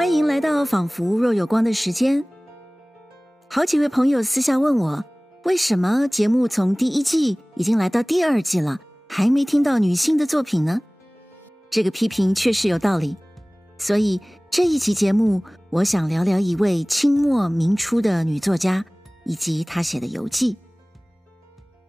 欢迎来到仿佛若有光的时间。好几位朋友私下问我，为什么节目从第一季已经来到第二季了，还没听到女性的作品呢？这个批评确实有道理。所以这一期节目，我想聊聊一位清末明初的女作家，以及她写的游记。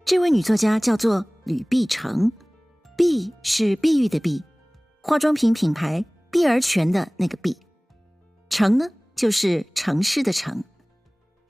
这位女作家叫做吕碧城，碧是碧玉的碧，化妆品品牌碧儿泉的那个碧。城呢，就是城市的城。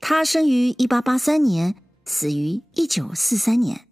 他生于一八八三年，死于一九四三年。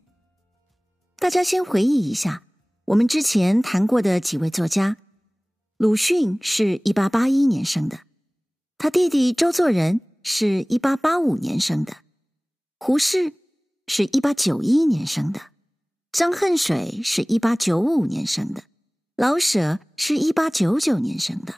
大家先回忆一下，我们之前谈过的几位作家，鲁迅是一八八一年生的，他弟弟周作人是一八八五年生的，胡适是一八九一年生的，张恨水是一八九五年生的，老舍是一八九九年生的。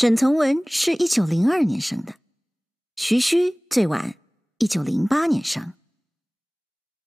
沈从文是一九零二年生的，徐须最晚一九零八年生。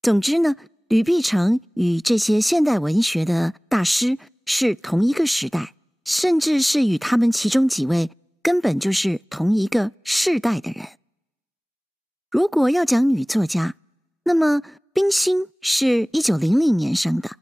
总之呢，吕碧城与这些现代文学的大师是同一个时代，甚至是与他们其中几位根本就是同一个世代的人。如果要讲女作家，那么冰心是一九零零年生的，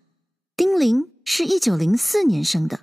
丁玲是一九零四年生的。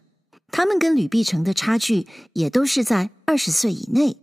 他们跟吕碧城的差距也都是在二十岁以内，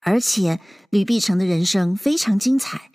而且吕碧城的人生非常精彩，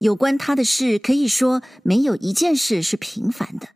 有关他的事可以说没有一件事是平凡的。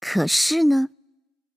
可是呢，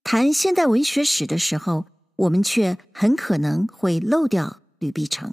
谈现代文学史的时候，我们却很可能会漏掉吕碧城。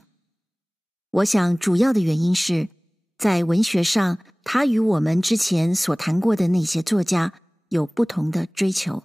我想主要的原因是在文学上，他与我们之前所谈过的那些作家有不同的追求。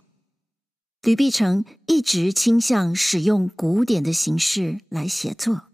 吕碧城一直倾向使用古典的形式来写作。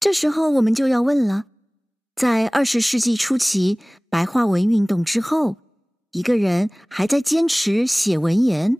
这时候我们就要问了：在二十世纪初期白话文运动之后，一个人还在坚持写文言，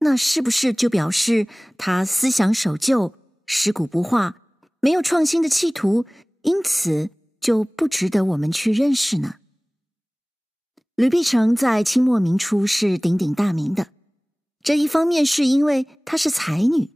那是不是就表示他思想守旧、食古不化、没有创新的企图，因此就不值得我们去认识呢？吕碧城在清末民初是鼎鼎大名的。这一方面是因为她是才女，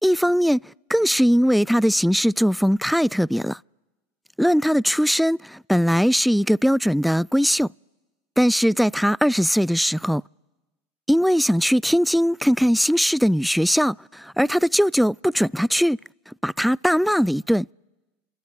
一方面更是因为她的行事作风太特别了。论她的出身，本来是一个标准的闺秀，但是在她二十岁的时候，因为想去天津看看新式的女学校，而她的舅舅不准她去，把她大骂了一顿。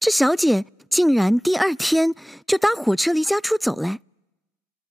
这小姐竟然第二天就搭火车离家出走了。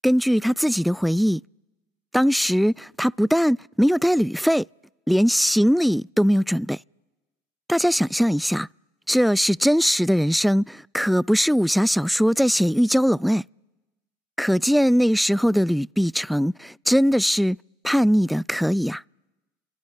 根据她自己的回忆。当时他不但没有带旅费，连行李都没有准备。大家想象一下，这是真实的人生，可不是武侠小说在写玉娇龙哎。可见那个时候的吕碧城真的是叛逆的可以啊。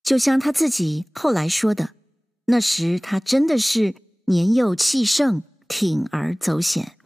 就像他自己后来说的，那时他真的是年幼气盛，铤而走险。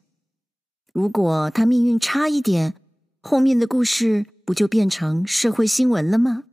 如果他命运差一点，后面的故事。不就变成社会新闻了吗？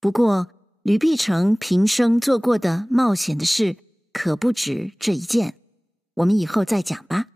不过，吕碧城平生做过的冒险的事可不止这一件，我们以后再讲吧。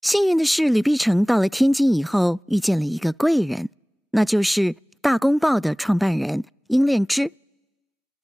幸运的是，吕碧城到了天津以后，遇见了一个贵人，那就是《大公报》的创办人英敛之。《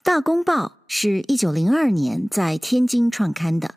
大公报》是一九零二年在天津创刊的，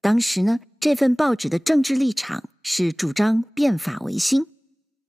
当时呢，这份报纸的政治立场是主张变法维新。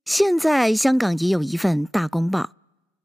现在香港也有一份《大公报》，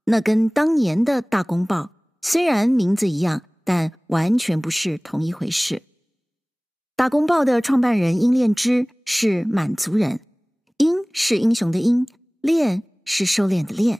那跟当年的《大公报》虽然名字一样，但完全不是同一回事。《大公报》的创办人英敛之是满族人，英是英雄的英，敛是收敛的敛。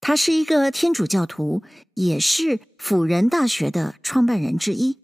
他是一个天主教徒，也是辅仁大学的创办人之一。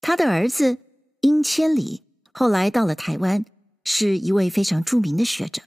他的儿子英千里后来到了台湾，是一位非常著名的学者。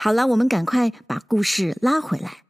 好了，我们赶快把故事拉回来。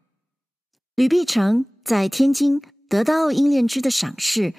吕碧城在天津得到英炼之的赏识，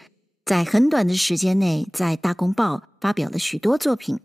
在很短的时间内，在《大公报》发表了许多作品，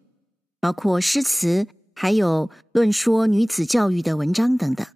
包括诗词，还有论说女子教育的文章等等。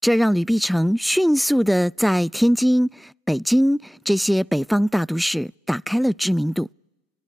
这让吕碧城迅速的在天津、北京这些北方大都市打开了知名度，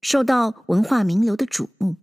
受到文化名流的瞩目。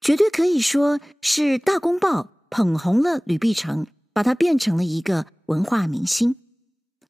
绝对可以说是《大公报》捧红了吕碧城，把她变成了一个文化明星。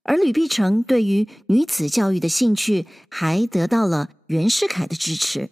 而吕碧城对于女子教育的兴趣还得到了袁世凯的支持，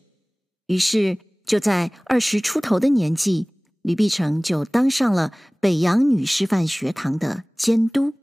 于是就在二十出头的年纪，吕碧城就当上了北洋女师范学堂的监督，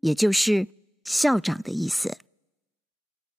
也就是校长的意思。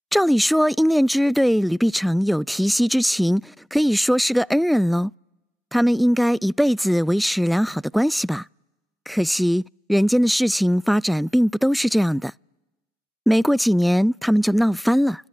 照理说，殷炼之对吕碧城有提携之情，可以说是个恩人喽。他们应该一辈子维持良好的关系吧？可惜人间的事情发展并不都是这样的。没过几年，他们就闹翻了。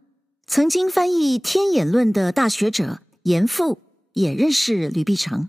曾经翻译《天演论》的大学者严复也认识吕碧城。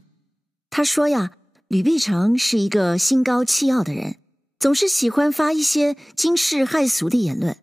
他说呀，吕碧城是一个心高气傲的人，总是喜欢发一些惊世骇俗的言论。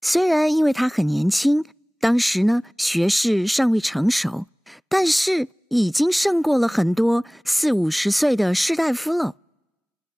虽然因为他很年轻，当时呢学识尚未成熟，但是已经胜过了很多四五十岁的士大夫了。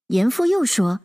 严复又说，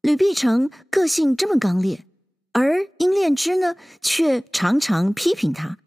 吕碧城个性这么刚烈。而英敛之呢，却常常批评他，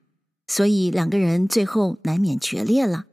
所以两个人最后难免决裂了。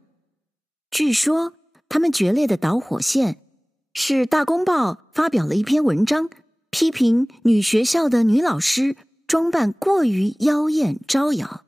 据说他们决裂的导火线是《大公报》发表了一篇文章，批评女学校的女老师装扮过于妖艳招摇。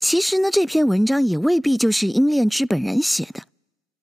其实呢，这篇文章也未必就是殷恋之本人写的。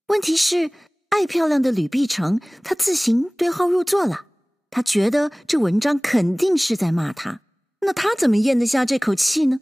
问题是，爱漂亮的吕碧城，她自行对号入座了。他觉得这文章肯定是在骂他，那他怎么咽得下这口气呢？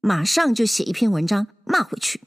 马上就写一篇文章骂回去。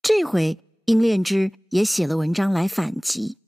这回殷恋之也写了文章来反击。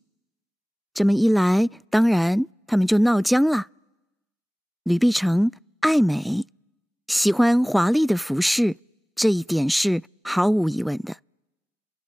这么一来，当然他们就闹僵了。吕碧城爱美，喜欢华丽的服饰，这一点是毫无疑问的。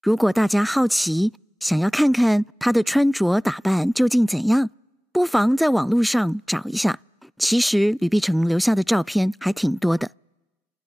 如果大家好奇，想要看看他的穿着打扮究竟怎样？不妨在网络上找一下，其实吕碧城留下的照片还挺多的。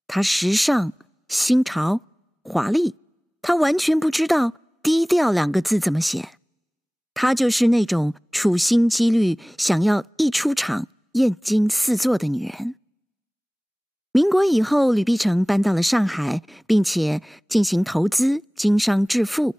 他时尚、新潮、华丽，他完全不知道“低调”两个字怎么写。他就是那种处心积虑想要一出场艳惊四座的女人。民国以后，吕碧城搬到了上海，并且进行投资经商致富。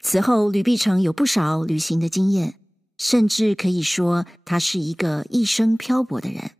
此后，吕碧城有不少旅行的经验。甚至可以说，他是一个一生漂泊的人。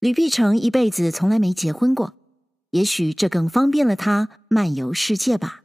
吕碧城一辈子从来没结婚过，也许这更方便了他漫游世界吧。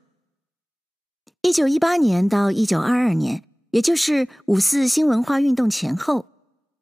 一九一八年到一九二二年，也就是五四新文化运动前后，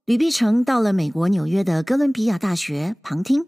吕碧城到了美国纽约的哥伦比亚大学旁听。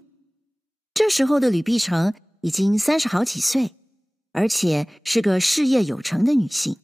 这时候的吕碧城已经三十好几岁，而且是个事业有成的女性。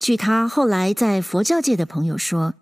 据他后来在佛教界的朋友说，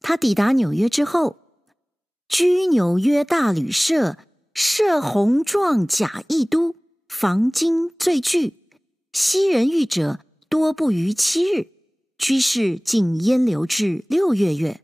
他抵达纽约之后，居纽约大旅社，设宏壮甲义都，房金最巨，悉人遇者多不逾七日，居士竟淹留至六月月，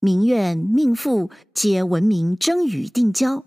名媛命妇皆闻名争与定交，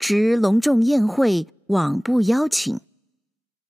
值隆重宴会往不邀请，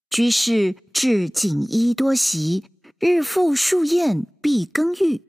居士置锦衣多席。日复数宴必更浴，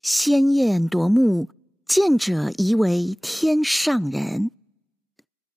鲜艳夺目，见者疑为天上人。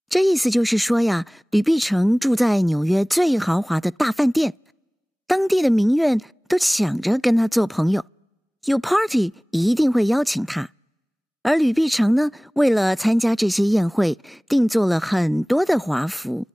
这意思就是说呀，吕碧城住在纽约最豪华的大饭店，当地的名媛都抢着跟他做朋友，有 party 一定会邀请他。而吕碧城呢，为了参加这些宴会，定做了很多的华服。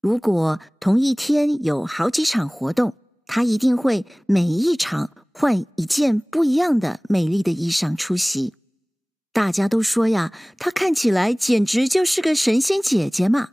如果同一天有好几场活动，他一定会每一场换一件不一样的美丽的衣裳出席。大家都说呀，她看起来简直就是个神仙姐姐嘛。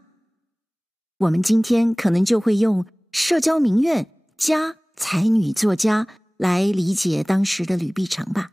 我们今天可能就会用社交名媛加才女作家来理解当时的吕碧城吧。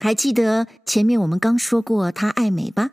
还记得前面我们刚说过他爱美吧？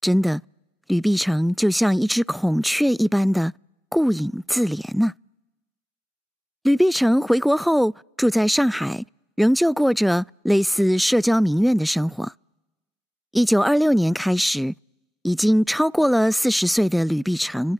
真的，吕碧城就像一只孔雀一般的顾影自怜呐、吕碧城回国后住在上海，仍旧过着类似社交名媛的生活。一九二六年开始，已经超过了四十岁的吕碧城，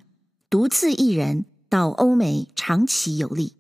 独自一人到欧美长期游历，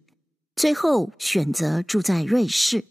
最后选择住在瑞士。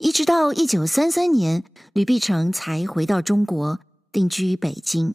一直到一九三三年，吕碧城才回到中国定居北京。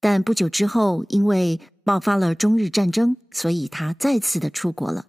但不久之后，因为爆发了中日战争，所以他再次的出国了。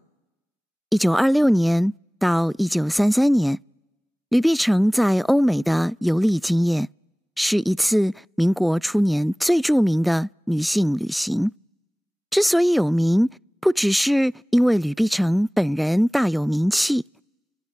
一九二六年到一九三三年，吕碧城在欧美的游历经验，是一次民国初年最著名的女性旅行。之所以有名，不只是因为吕碧城本人大有名气，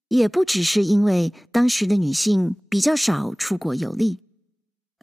也不只是因为当时的女性比较少出国游历，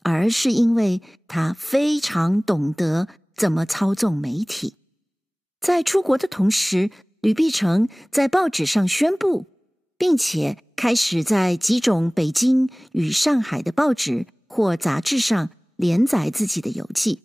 而是因为她非常懂得怎么操纵媒体。在出国的同时，吕碧城在报纸上宣布，并且开始在几种北京与上海的报纸或杂志上连载自己的游记。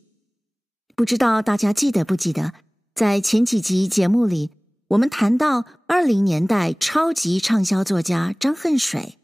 不知道大家记得不记得，在前几集节目里，我们谈到二零年代超级畅销作家张恨水，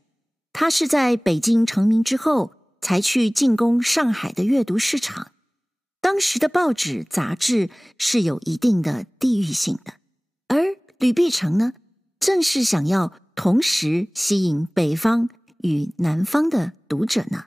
他是在北京成名之后才去进攻上海的阅读市场。当时的报纸杂志是有一定的地域性的，而吕碧城呢，正是想要同时吸引北方与南方的读者呢。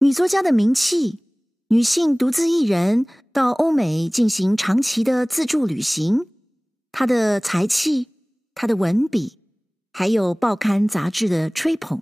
女作家的名气，女性独自一人到欧美进行长期的自助旅行，他的才气、他的文笔，还有报刊杂志的吹捧，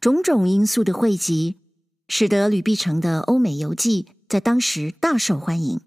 种种因素的汇集，使得吕碧城的欧美游记。在当时大受欢迎，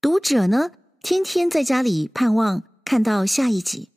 读者呢，天天在家里盼望看到下一集。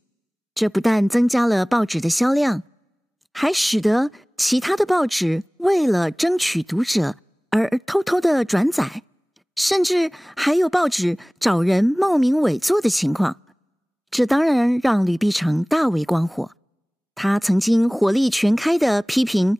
这不但增加了报纸的销量，还使得其他的报纸为了争取读者而偷偷的转载，甚至还有报纸找人冒名伪作的情况。这当然让吕碧城大为光火，他曾经火力全开的批评。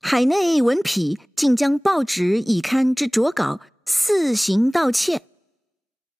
海内文痞竟将报纸已刊之拙稿肆行盗窃，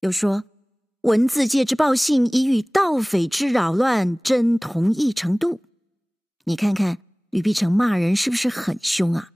又说文字界之报信已与盗匪之扰乱臻同一程度。你看看吕碧城骂人是不是很凶啊？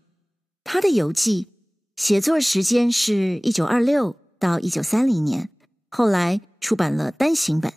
他的游记写作时间是一九二六到一九三零年，后来出版了单行本，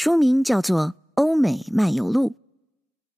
书名叫做《欧美漫游录》。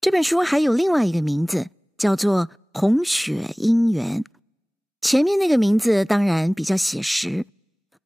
这本书还有另外一个名字，叫做。红雪姻缘，前面那个名字当然比较写实，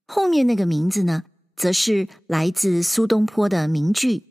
后面那个名字呢，则是来自苏东坡的名句：“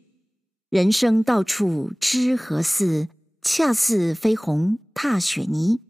人生到处知何似，恰似飞鸿踏雪泥。”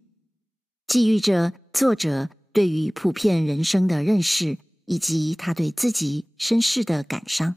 寄寓着作者对于普遍人生的认识，以及他对自己身世的感伤。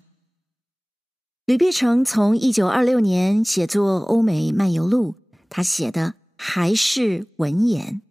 吕碧城从一九二六年写作《欧美漫游录》，他写的。还是文言。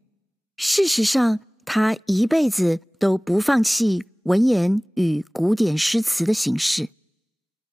事实上，他一辈子都不放弃文言与古典诗词的形式。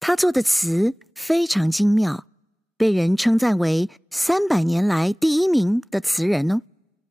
他做的词非常精妙，被人称赞为三百年来第一名的词人哦。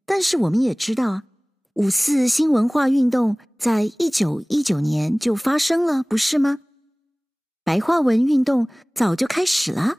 但是我们也知道啊，五四新文化运动在一九一九年就发生了，不是吗？白话文运动早就开始了，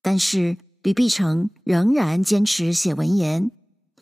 但是。吕碧城仍然坚持写文言，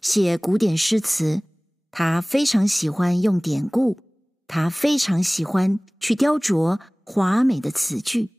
写古典诗词。他非常喜欢用典故，他非常喜欢去雕琢华美的词句。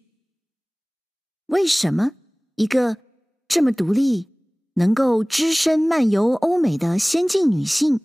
为什么一个这么独立、能够只身漫游欧美的先进女性，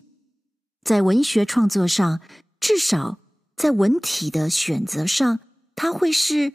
在文学创作上，至少在文体的选择上，他会是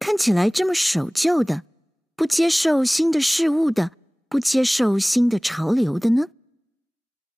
看起来这么守旧的？不接受新的事物的，不接受新的潮流的呢？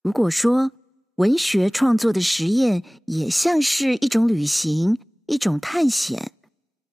如果说文学创作的实验也像是一种旅行、一种探险，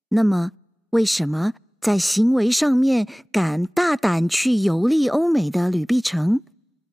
那么为什么在行为上面敢大胆去游历欧美的吕碧城，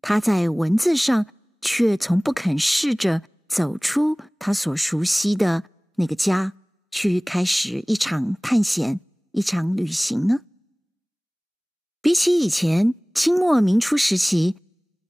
他在文字上却从不肯试着走出他所熟悉的那个家，去开始一场探险、一场旅行呢？比起以前清末民初时期，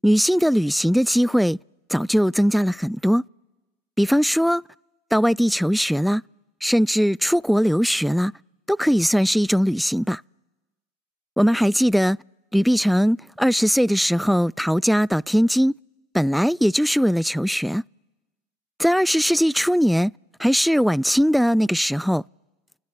女性的旅行的机会早就增加了很多。比方说到外地求学啦，甚至出国留学啦，都可以算是一种旅行吧。我们还记得吕碧城二十岁的时候逃家到天津，本来也就是为了求学。在二十世纪初年，还是晚清的那个时候，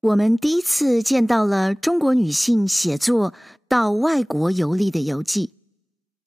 我们第一次见到了中国女性写作到外国游历的游记，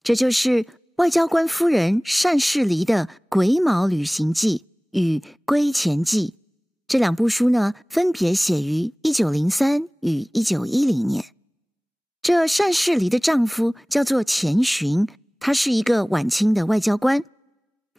这就是外交官夫人单士离的《癸卯旅行记》与《归前记》这两部书呢，分别写于一九零三与一九一零年。这单士离的丈夫叫做钱询，他是一个晚清的外交官。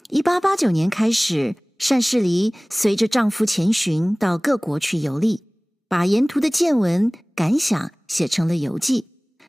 一八八九年开始，单士离随着丈夫钱询到各国去游历，把沿途的见闻感想写成了游记。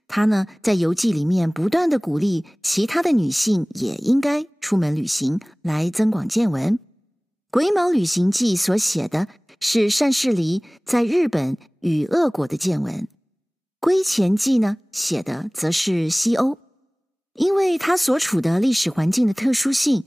他呢，在游记里面不断地鼓励其他的女性也应该出门旅行，来增广见闻。《癸卯旅行记》所写的是单士离在日本与俄国的见闻，《归前记》呢写的则是西欧。因为他所处的历史环境的特殊性，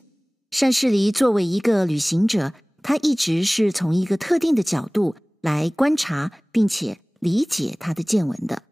单士离作为一个旅行者，他一直是从一个特定的角度来观察并且理解他的见闻的。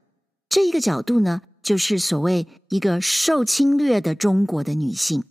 这一个角度呢，就是所谓一个受侵略的中国的女性。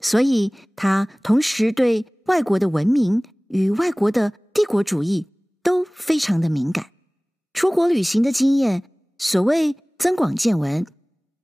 所以，他同时对外国的文明与外国的帝国主义都非常的敏感。出国旅行的经验，所谓增广见闻，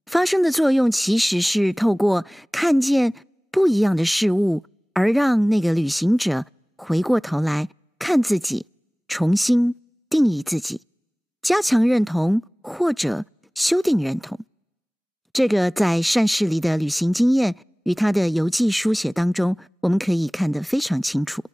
发生的作用其实是透过看见不一样的事物，而让那个旅行者回过头来看自己，重新定义自己，加强认同或者修订认同。这个在单士离的旅行经验。与他的游记书写当中，我们可以看得非常清楚。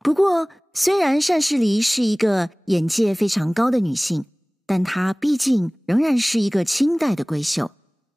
不过，虽然单士离是一个眼界非常高的女性，但她毕竟仍然是一个清代的闺秀，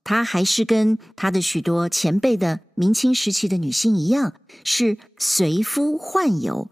她还是跟她的许多前辈的明清时期的女性一样，是随夫宦游。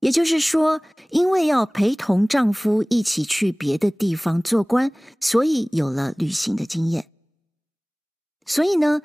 也就是说，因为要陪同丈夫一起去别的地方做官，所以有了旅行的经验。所以呢，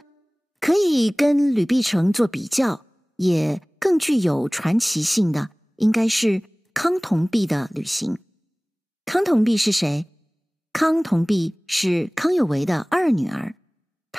可以跟吕碧城做比较，也更具有传奇性的，应该是康同弼的旅行。康同弼是谁？康同弼是康有为的二女儿，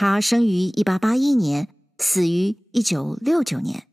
他生于一八八一年，死于一九六九年。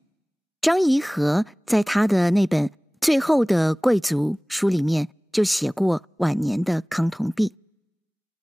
张颐和在他的那本《最后的贵族》书里面就写过晚年的康同弼。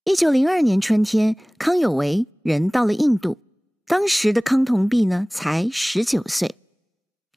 一九零二年春天，康有为人到了印度。当时的康同弼呢，才十九岁。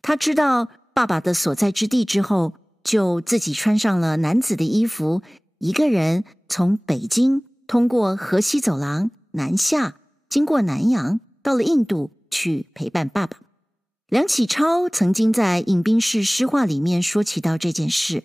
他知道爸爸的所在之地之后，就自己穿上了男子的衣服，一个人从北京通过河西走廊南下，经过南洋，到了印度去陪伴爸爸。梁启超曾经在《饮冰室诗话》里面说起到这件事，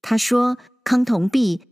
他说：“康同弼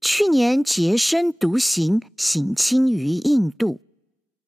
去年洁身独行，省亲于印度。”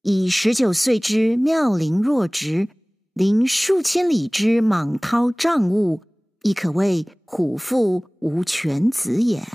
以十九岁之妙龄若直，临数千里之莽涛障物，亦可谓虎父无犬子也。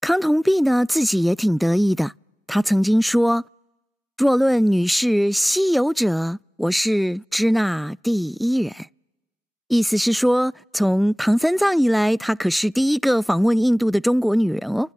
康同弼呢，自己也挺得意的。他曾经说：“若论女士西游者，我是支那第一人。”意思是说，从唐三藏以来，她可是第一个访问印度的中国女人哦。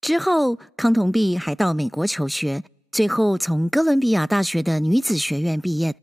之后，康同弼还到美国求学。最后从哥伦比亚大学的女子学院毕业。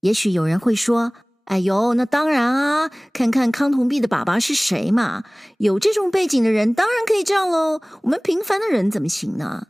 也许有人会说：“哎呦，那当然啊，看看康同弼的爸爸是谁嘛？有这种背景的人当然可以这样喽。我们平凡的人怎么行呢？”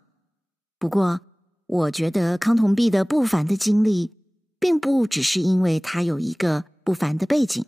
不过，我觉得康同弼的不凡的经历，并不只是因为他有一个不凡的背景，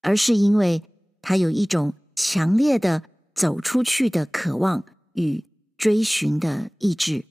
而是因为他有一种强烈的走出去的渴望与追寻的意志。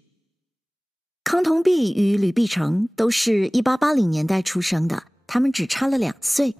康同弼与吕碧城都是一八八零年代出生的，他们只差了两岁。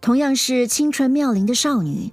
同样是青春妙龄的少女，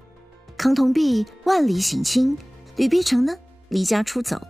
康同弼万里省亲，吕碧城呢离家出走。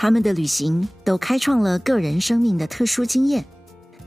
他们的旅行都开创了个人生命的特殊经验，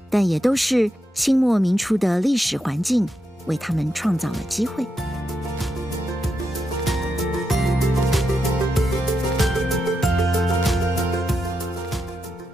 但也都是清末民初的历史环境为他们创造了机会。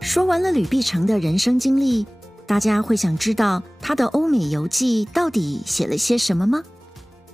说完了吕碧城的人生经历，大家会想知道他的欧美游记到底写了些什么吗？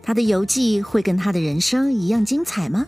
他的游记会跟他的人生一样精彩吗？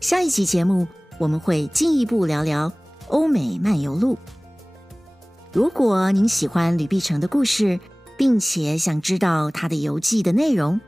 下一集节目我们会进一步聊聊欧美漫游录。如果您喜欢吕碧城的故事，并且想知道他的游记的内容，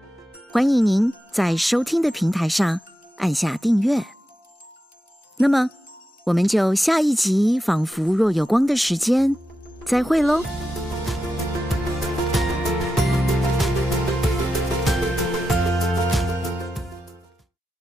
欢迎您在收听的平台上按下订阅。那么。我们就下一集，仿佛若有光的时间，再会喽。